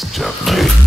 It's Jeff.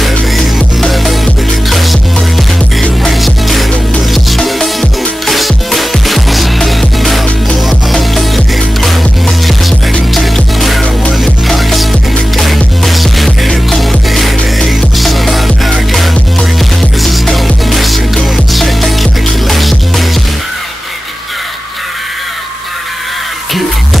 Get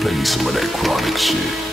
Play me some of that chronic shit.